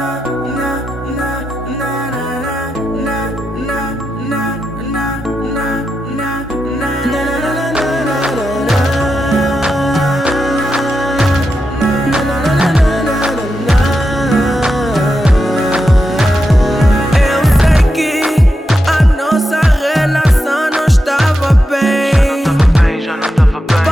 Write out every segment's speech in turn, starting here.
not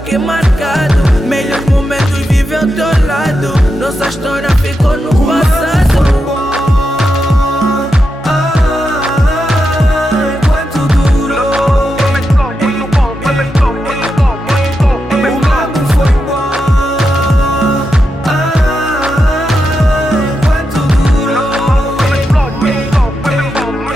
aqui marcado. Melhores momentos vivem ao teu lado. Nossa história ficou no quadro.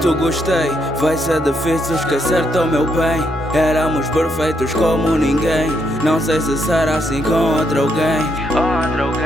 muito gostei. Vai ser difícil esquecer tão meu bem. Éramos perfeitos como ninguém. Não sei se será assim com outro alguém. Outro alguém.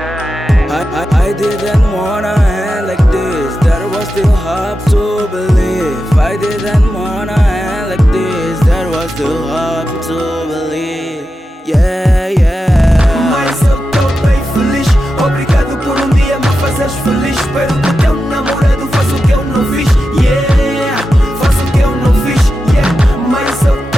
I, I, I didn't wanna end like this. There was still hope to believe. I didn't wanna end like this. There was still hope to believe. Yeah.